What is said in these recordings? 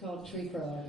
called Tree Frog.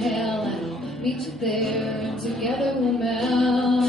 Hell and I'll meet you there, and together we'll melt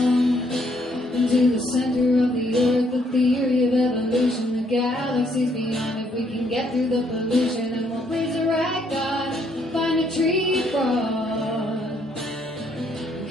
into the center of the earth. The theory of evolution, the galaxies beyond. If we can get through the pollution, and we'll praise the right God, find a tree frog,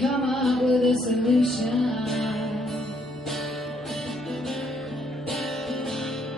come up with a solution.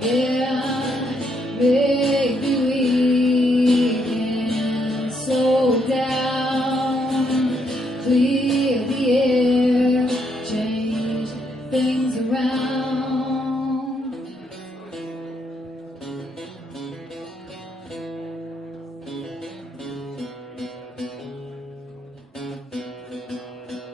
Yeah, clear the air, change things around.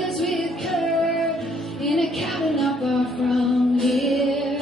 Lives with Kurt in a cabin not far from here.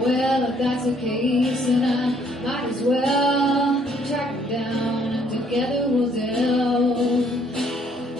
Well, if that's the case, then I might as well track her down and together we'll delve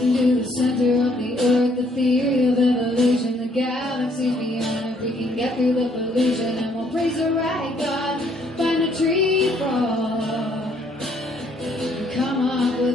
into the center of the earth, the theory of evolution, the galaxies beyond. If we can get through the pollution and we'll praise the right God,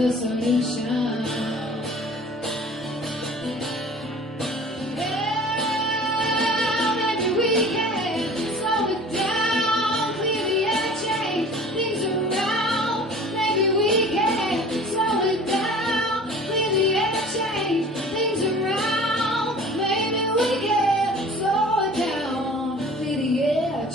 a solution.